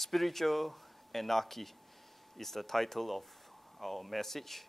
Spiritual Anarchy is the title of our message,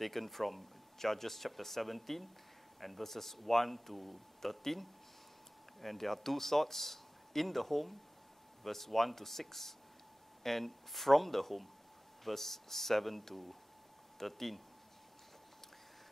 taken from Judges chapter 17 and verses 1 to 13. And there are two thoughts in the home, verse 1 to 6, and from the home, verse 7 to 13.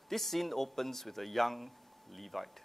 This scene opens with a young Levite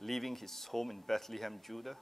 leaving his home in Bethlehem, Judah,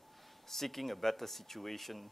seeking a better situation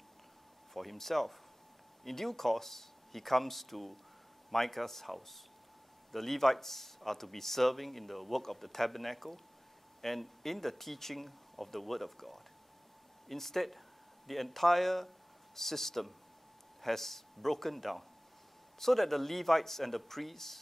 for himself. In due course, he comes to Micah's house. The Levites are to be serving in the work of the tabernacle and in the teaching of the Word of God. Instead, the entire system has broken down so that the Levites and the priests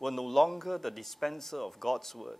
were no longer the dispenser of God's Word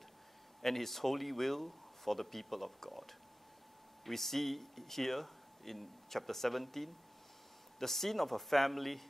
and His holy will for the people of God. We see here in chapter 17 the scene of a family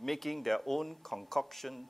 making their own concoction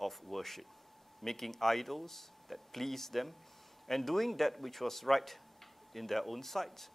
of worship, making idols that please them, and doing that which was right in their own sight.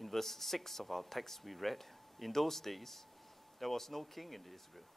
In verse 6 of our text, we read, In those days, there was no king in Israel,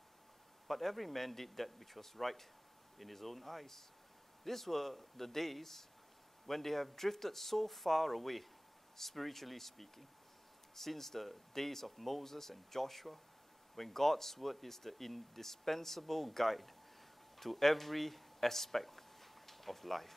but every man did that which was right in his own eyes. These were the days when they have drifted so far away, spiritually speaking, since the days of Moses and Joshua, when God's word is the indispensable guide to every aspect of life.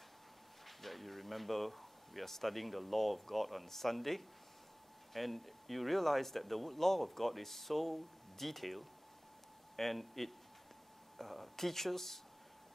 That you remember we are studying the law of God on Sunday, and you realize that the law of God is so detailed and it uh, teaches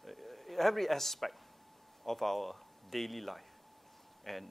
uh, every aspect of our daily life. And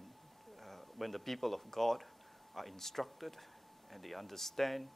uh, when the people of God are instructed and they understand,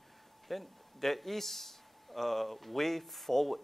then there is a way forward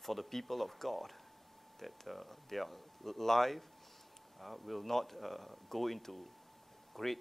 for the people of God that uh, their life uh, will not uh, go into great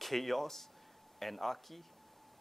chaos, anarchy,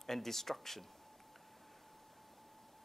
and destruction.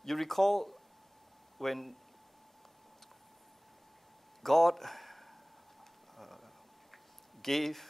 You recall when God uh, gave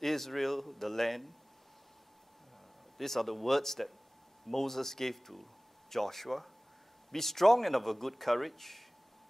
Israel the land, uh, these are the words that Moses gave to Joshua Be strong and of a good courage,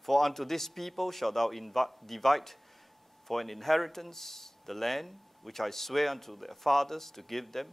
for unto this people shalt thou divide for an inheritance the land which I swear unto their fathers to give them.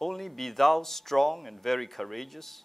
Only be thou strong and very courageous,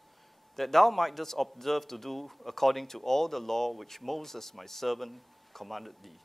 that thou mightest observe to do according to all the law which Moses my servant commanded thee.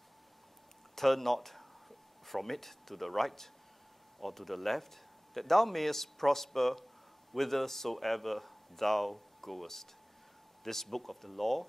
Turn not from it to the right or to the left, that thou mayest prosper whithersoever thou goest. This book of the law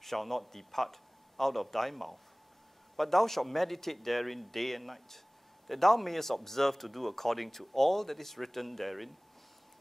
shall not depart out of thy mouth, but thou shalt meditate therein day and night, that thou mayest observe to do according to all that is written therein.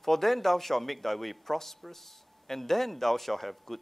For then thou shalt make thy way prosperous, and then thou shalt have good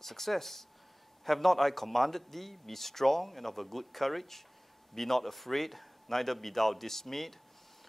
success. Have not I commanded thee, be strong and of a good courage? Be not afraid, neither be thou dismayed.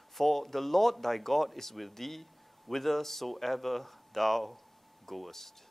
For the Lord thy God is with thee whithersoever thou goest.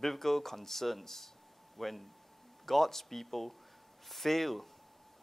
Biblical concerns when God's people fail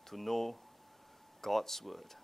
to know God's word.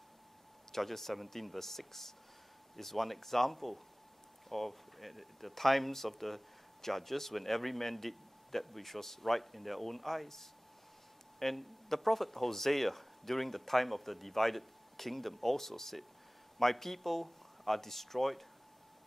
Judges 17, verse 6 is one example of eh, the times of the judges when every man did that which was right in their own eyes. And the prophet Hosea, during the time of the divided kingdom, also said, My people are destroyed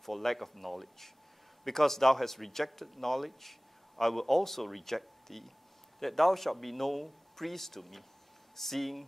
for lack of knowledge. Because thou hast rejected knowledge, I will also reject thee, that thou shalt be no priest to me, seeing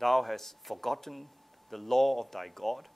thou hast forgotten the law of thy God,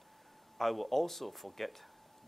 I will also forget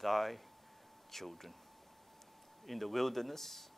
thy children. In the wilderness,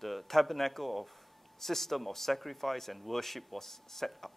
the tabernacle of system of sacrifice and worship was set up.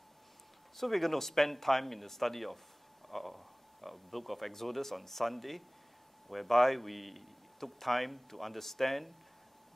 So we're going to spend time in the study of uh, uh, book of Exodus on Sunday whereby we took time to understand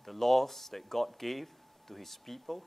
the laws that God gave to his people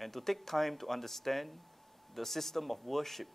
and to take time to understand the system of worship,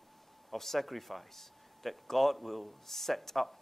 of sacrifice that God will set up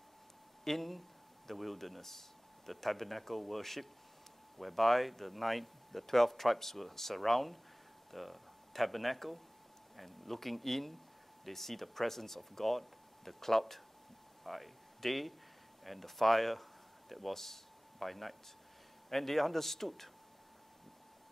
in the wilderness, the tabernacle worship, whereby the nine, the twelve tribes will surround the tabernacle, and looking in, they see the presence of God, the cloud by day, and the fire that was by night. And they understood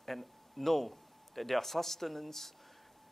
and know that their sustenance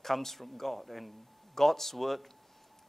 comes from God, and God's word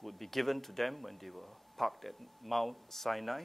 would be given to them when they were parked at Mount Sinai,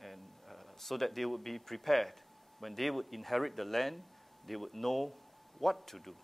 and uh, so that they would be prepared. When they would inherit the land, they would know what to do.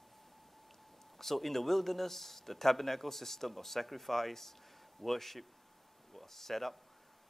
So, in the wilderness, the tabernacle system of sacrifice, worship was set up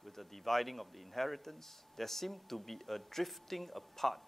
with the dividing of the inheritance. There seemed to be a drifting apart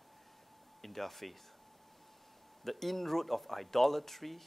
in their faith. The inroad of idolatry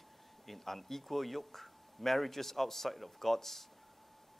in unequal yoke, marriages outside of God's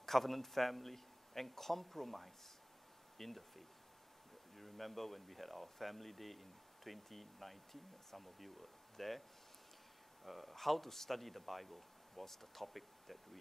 covenant family, and compromise in the faith. You remember when we had our family day in 2019, some of you were there. Uh, how to study the Bible was the topic that we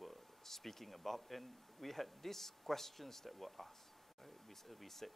were speaking about, and we had these questions that were asked. Right? We, we said,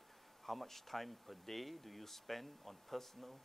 How much time per day do you spend on personal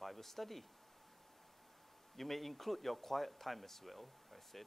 Bible study? You may include your quiet time as well, I said.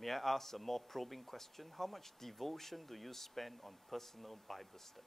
May I ask a more probing question? How much devotion do you spend on personal Bible study?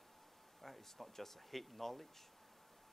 Right? It's not just a head knowledge,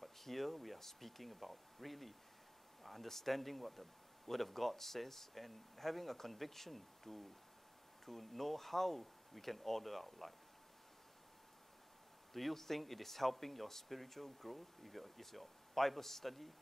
but here we are speaking about really understanding what the Word of God says and having a conviction to, to know how we can order our life. Do you think it is helping your spiritual growth? Is your Bible study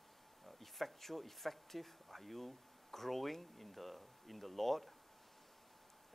uh, effectual, effective? Are you growing in the, in the Lord?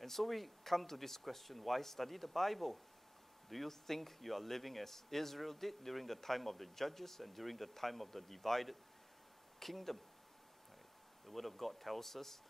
And so we come to this question why study the Bible? Do you think you are living as Israel did during the time of the judges and during the time of the divided kingdom? Right? The Word of God tells us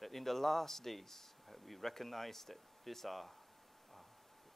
that in the last days, uh, we recognize that these are uh,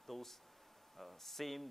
those uh, same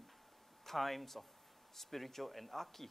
times of spiritual anarchy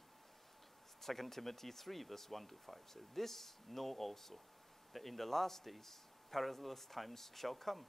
2 Timothy 3, verse 1 to 5 says, This know also, that in the last days perilous times shall come.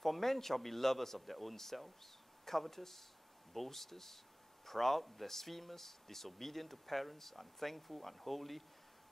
For men shall be lovers of their own selves, covetous, boasters, proud, blasphemers, disobedient to parents, unthankful, unholy,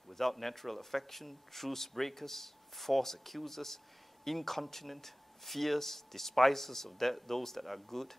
without natural affection, truce breakers, false accusers, incontinent, fierce, despisers of that, those that are good,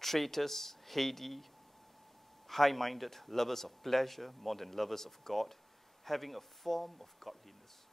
traitors, heady, high minded, lovers of pleasure more than lovers of God, having a form of godliness,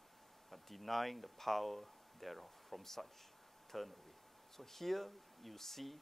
but denying the power thereof. From such, turn away. So here you see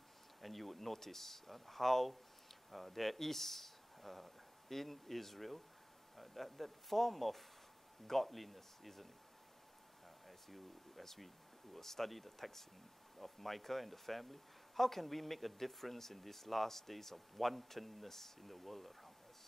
and you would notice uh, how uh, there is uh, in Israel uh, that, that form of godliness, isn't it? As, you, as we will study the text in, of Micah and the family, how can we make a difference in these last days of wantonness in the world around us?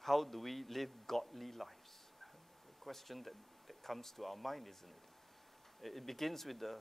How do we live godly lives? A question that, that comes to our mind, isn't it? It begins with the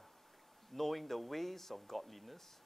knowing the ways of godliness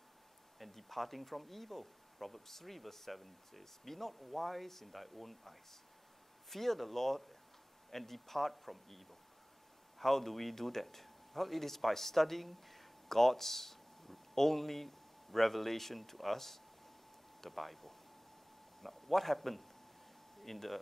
and departing from evil. Proverbs 3, verse 7 says, Be not wise in thy own eyes. Fear the Lord and depart from evil. How do we do that? Well, it is by studying God's only revelation to us, the Bible. Now, what happened in the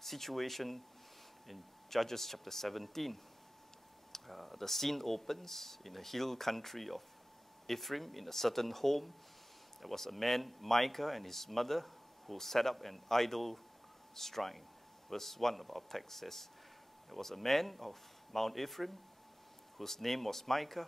situation in Judges chapter 17? Uh, the scene opens in the hill country of Ephraim in a certain home. There was a man, Micah, and his mother, who set up an idol shrine. Verse 1 of our text says, There was a man of Mount Ephraim whose name was Micah,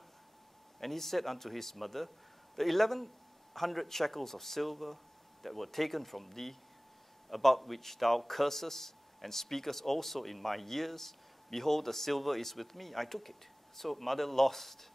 and he said unto his mother, The eleven hundred shekels of silver that were taken from thee, about which thou cursest and speakest also in my ears, behold, the silver is with me. I took it. So mother lost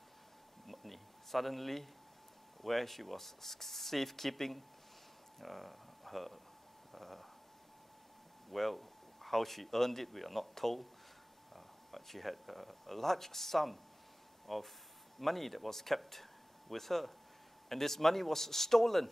money. Suddenly, where she was safekeeping uh, her, uh, well, how she earned it, we are not told. Uh, but she had a large sum of money that was kept with her. And this money was stolen.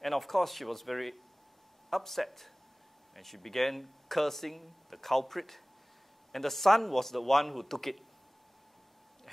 And of course, she was very upset. And she began cursing the culprit. And the son was the one who took it.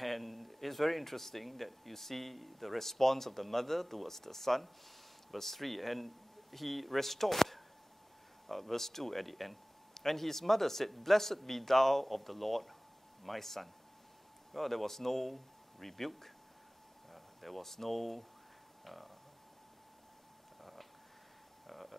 And it's very interesting that you see the response of the mother towards the son, verse 3. And he restored, uh, verse 2 at the end. And his mother said, Blessed be thou of the Lord, my son. Well, there was no rebuke, uh, there was no uh, uh, uh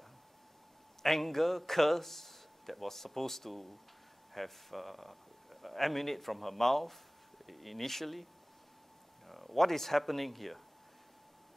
anger, curse that was supposed to have uh, emanate from her mouth initially. Uh, what is happening here?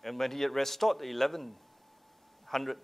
And when he had restored the 1100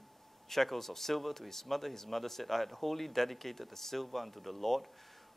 shekels of silver to his mother, his mother said, I had wholly dedicated the silver unto the Lord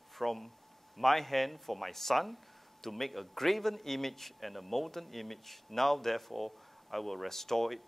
from my hand for my son to make a graven image and a molten image. Now, therefore, I will restore it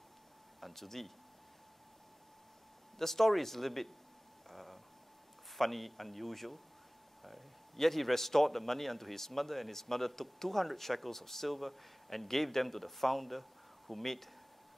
unto thee. The story is a little bit uh, funny, unusual. Yet he restored the money unto his mother, and his mother took 200 shekels of silver and gave them to the founder, who made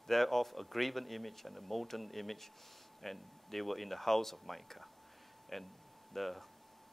thereof a graven image and a molten image, and they were in the house of Micah. And the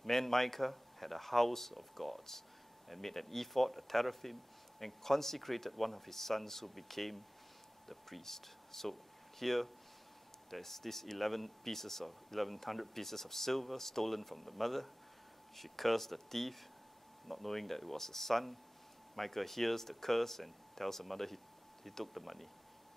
man Micah had a house of gods, and made an ephod, a teraphim, and consecrated one of his sons who became the priest. So here there's these 11 pieces of 1100 pieces of silver stolen from the mother she cursed the thief, not knowing that it was a son. Micah hears the curse and tells her mother he, he took the money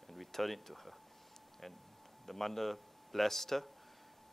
and returned it to her. And the mother blessed her.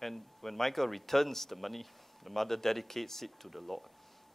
And when Micah returns the money, the mother dedicates it to the Lord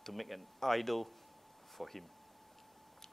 to make an idol for him.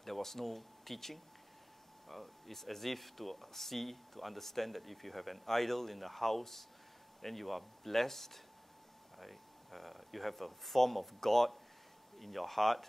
There was no teaching. Uh, it's as if to see, to understand that if you have an idol in the house, then you are blessed. Uh, you have a form of God in your heart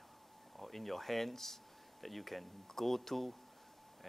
or in your hands that you can go to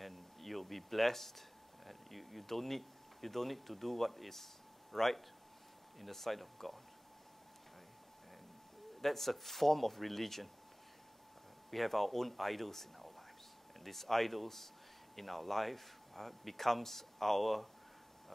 and you'll be blessed. And you, you, don't need, you don't need to do what is right in the sight of God. Right? And that's a form of religion. Uh, we have our own idols in our lives. And these idols in our life uh, becomes our uh,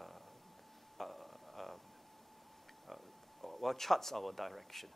well, charts our direction.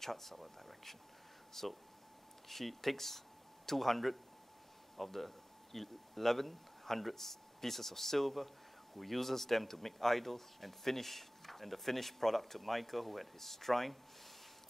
Charts our direction. So she takes 200 of the 1100 pieces of silver, who uses them to make idols and finish, and the finished product to Micah, who had his shrine.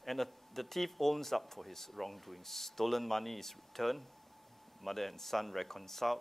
And the, the thief owns up for his wrongdoing. Stolen money is returned, mother and son reconciled,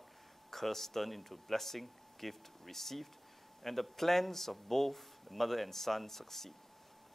curse turned into blessing, gift received, and the plans of both the mother and son succeed.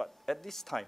But at this time,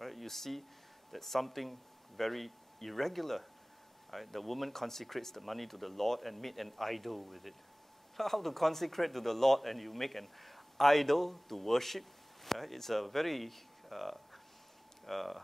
right, you see that something very irregular. Right? The woman consecrates the money to the Lord and made an idol with it. How to consecrate to the Lord and you make an idol to worship? Right? It's a very uh, uh,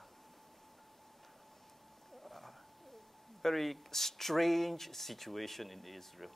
very strange situation in Israel.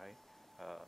Right? Uh,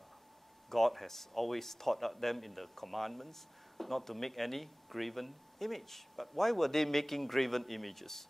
God has always taught them in the commandments not to make any graven image. But why were they making graven images?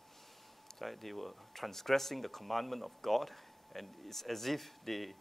Right? They were transgressing the commandment of God, and it's as if they,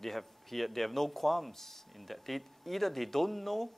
they, have, here they have no qualms in that. They, either they don't know,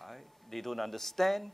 right? they don't understand,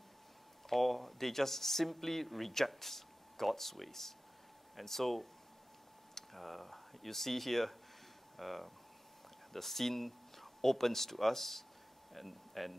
or they just simply reject God's ways. And so uh, you see here uh, the scene opens to us, and, and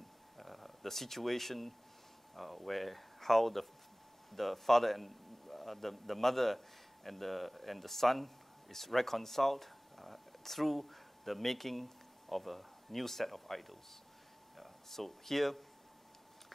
the situation uh, where how the, the father and uh, the, the mother and the, and the son is reconciled uh, through the making of a new set of idols. so here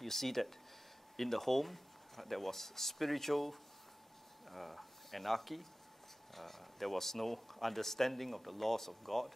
you see that in the home there was spiritual anarchy. Uh, there was no understanding of the laws of God.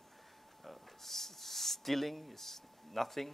Uh, stealing is nothing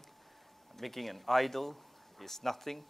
making an idol is nothing.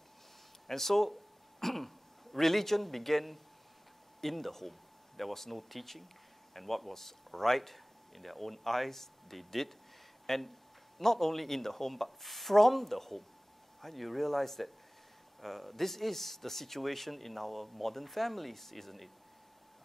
And so religion began in the home. There was no teaching, and what was right in their own eyes, they did. And not only in the home, but from the home. Right? You realize that uh, this is the situation in our modern families, isn't it?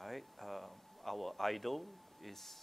Right? Uh, our idol is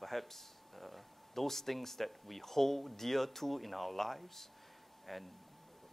perhaps uh, those things that we hold dear to in our lives and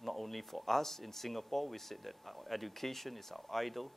not only for us in Singapore, we said that our education is our idol.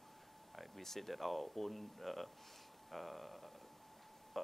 Right? We said that our own uh, uh, uh,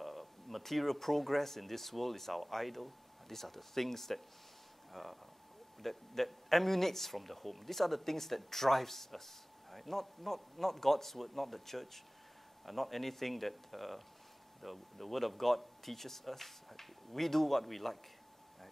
material progress in this world is our idol. These are the things that, uh, that, that emanates from the home. These are the things that drives us. Right? Not, not, not God's word, not the church, uh, not anything that uh, the, the word of God teaches us. We do what we like.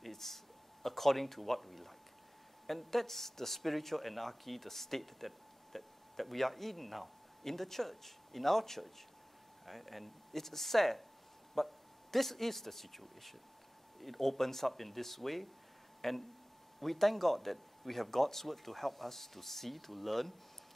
It's according to what we like. And that's the spiritual anarchy, the state that, that, that we are in now, in the church, in our church. Right? And it's sad, but this is the situation. It opens up in this way, and we thank God that we have God's word to help us to see, to learn,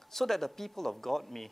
so that the people of God may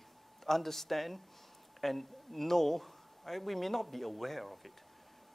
understand and know. Right? We may not be aware of it.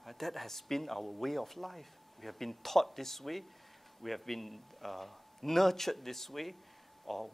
Right? That has been our way of life. We have been taught this way, we have been uh, nurtured this way, or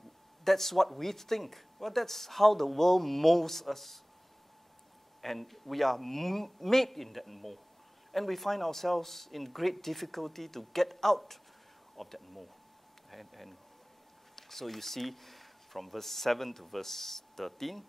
that's what we think. Well, that's how the world molds us. And we are made in that mold. And we find ourselves in great difficulty to get out of that mold. And, and so you see from verse 7 to verse 13,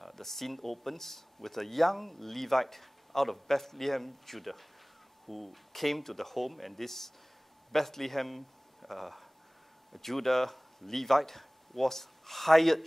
uh, the scene opens with a young Levite out of Bethlehem, Judah, who came to the home, and this Bethlehem, uh, Judah Levite was hired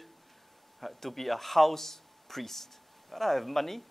uh, to be a house priest. But I have money,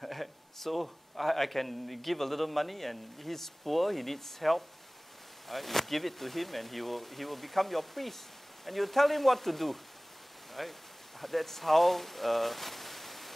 so I, I, can give a little money, and he's poor, he needs help. Uh, you give it to him, and he will, he will become your priest. And you tell him what to do. Right? That's how, uh,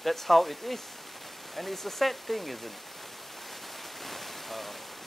that's how it is. And it's a sad thing, isn't it?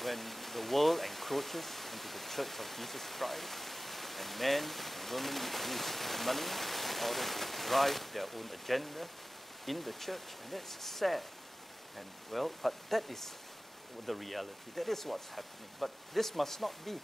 When the world encroaches into the church of Jesus Christ, and men and women use money in order to drive their own agenda in the church, and that's sad. And well, but that is the reality. That is what's happening. But this must not be,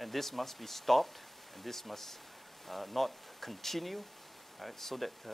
and this must be stopped, and this must uh, not continue, right, so that uh,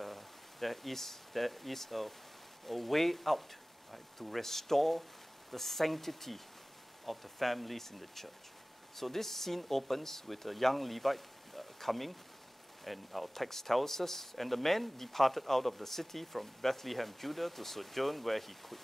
there is there is a, a way out right, to restore the sanctity of the families in the church. So this scene opens with a young Levite uh, coming, and our text tells us, and the man departed out of the city from Bethlehem, Judah, to sojourn where he could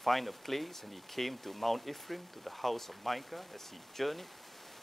find a place, and he came to Mount Ephraim, to the house of Micah, as he journeyed.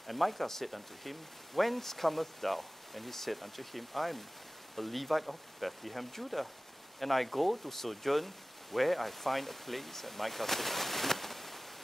And Micah said unto him, Whence comest thou? And he said unto him, I am a Levite of Bethlehem, Judah, and I go to sojourn where I find a place. And Micah said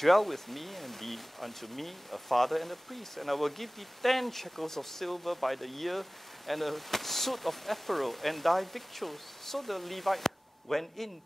Dwell with me and be unto me a father and a priest, and I will give thee ten shekels of silver by the year, and a suit of apparel, and thy victuals. So the Levite went in.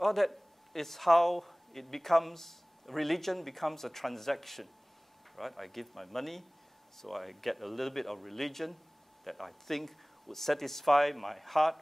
Oh, that is how it becomes, religion becomes a transaction, right? I give my money, so I get a little bit of religion that I think would satisfy my heart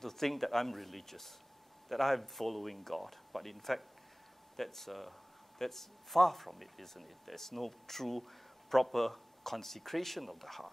to think that I'm religious, that I'm following God. But in fact, that's, uh, that's far from it, isn't it? There's no true, proper consecration of the heart.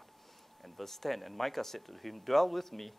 And verse 10 And Micah said to him, Dwell with me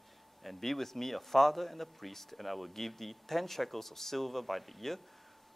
and be with me a father and a priest, and I will give thee ten shekels of silver by the year,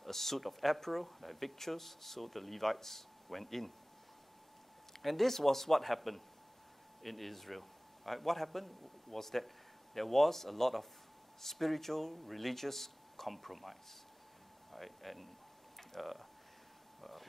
a suit of apparel, thy victuals. So the Levites went in. And this was what happened in Israel. Right? What happened was that there was a lot of spiritual, religious compromise. Right? And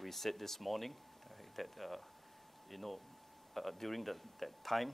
we said this morning right, that, uh, you know, uh, during the, that time,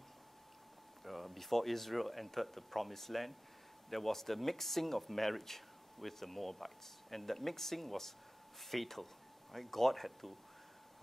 uh, before Israel entered the promised land, there was the mixing of marriage with the Moabites. And that mixing was fatal. Right? God had to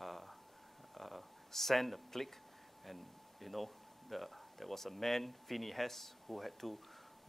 uh, send a plague, and, you know, the there was a man, Phinehas, who had to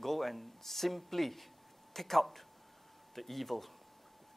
go and simply take out the evil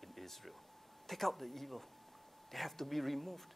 in Israel. Take out the evil. They have to be removed.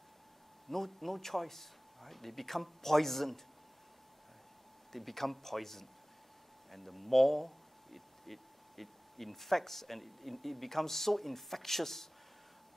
No, no choice. Right? They become poisoned. They become poisoned. And the more it, it, it infects and it, it becomes so infectious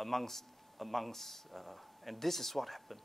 amongst, amongst uh, and this is what happened.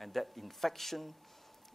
And that infection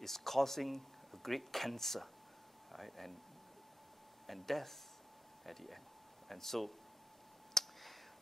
is causing a great cancer, right? And, and death at the end. And so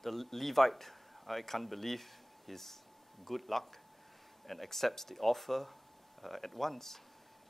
the Levite, I can't believe his good luck and accepts the offer uh, at once.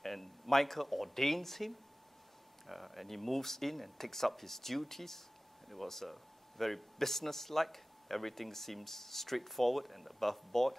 And Micah ordains him, uh, and he moves in and takes up his duties. And it was uh, very business-like. Everything seems straightforward and above board.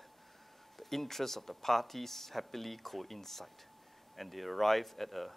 The interests of the parties happily coincide and they arrive at a,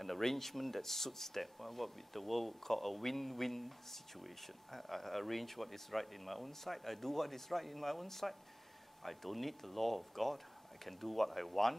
an arrangement that suits them. Well, what the world call a win-win situation. I, I, arrange what is right in my own sight. I do what is right in my own sight. I don't need the law of God. I can do what I want.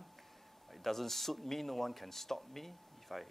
It doesn't suit me, no one can stop me. If I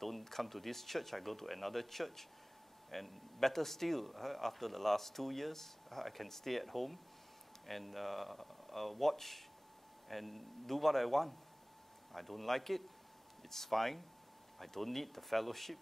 don't come to this church, I go to another church. And better still, uh, after the last two years, uh, I can stay at home and uh, uh, watch and do what I want. I don't like it, it's fine. I don't need the fellowship.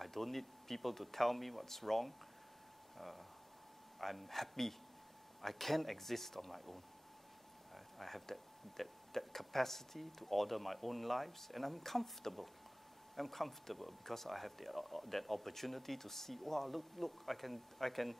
I don't need people to tell me what's wrong. Uh, I'm happy. I can exist on my own. I, have that, that, that capacity to order my own lives, and I'm comfortable. I'm comfortable because I have the, uh, that opportunity to see, wow, look, look, I can, I can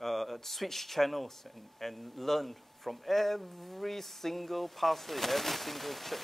uh, switch channels and, and learn from every single pastor in every single church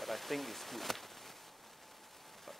that I think is good.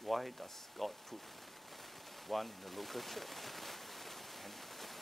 Why does God put one in the local church? And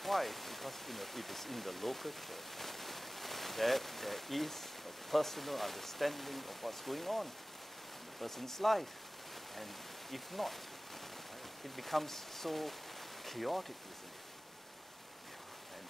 why? Because you know, it is in the local church that there is a personal understanding of what's going on in the person's life. And if not, it becomes so chaotic, isn't it? And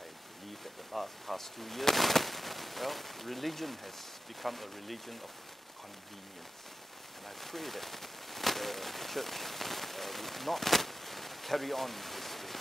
I believe that the last past two years, well, religion has become a religion of convenience. And I pray that the church uh, would not carry on this way.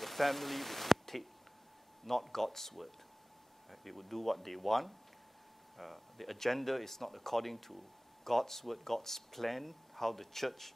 The family would dictate not God's word. Right? They would do what they want. Uh, the agenda is not according to God's word, God's plan, how the church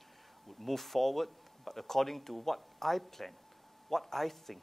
would move forward, but according to what I plan, what I think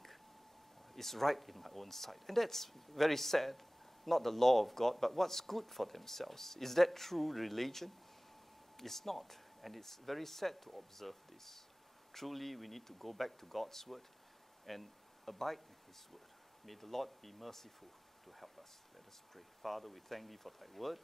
is right in my own sight. And that's very sad. Not the law of God, but what's good for themselves. Is that true religion? It's not. And it's very sad to observe this. Truly, we need to go back to God's word and abide in His word. May the Lord be merciful to help us. Let us pray. Father, we thank Thee for Thy word.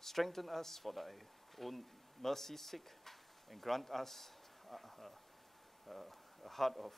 Strengthen us for Thy own mercy's sake and grant us a, a, a heart of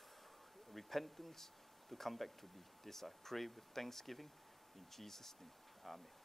repentance to come back to Thee. This I pray with thanksgiving in Jesus' name. Amen.